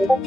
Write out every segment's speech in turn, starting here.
고고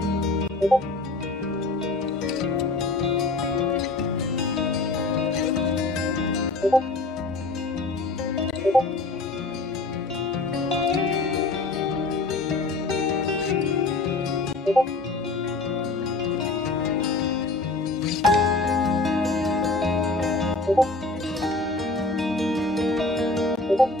고고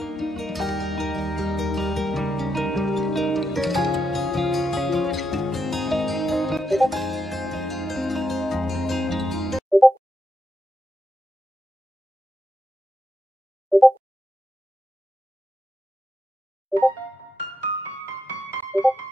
you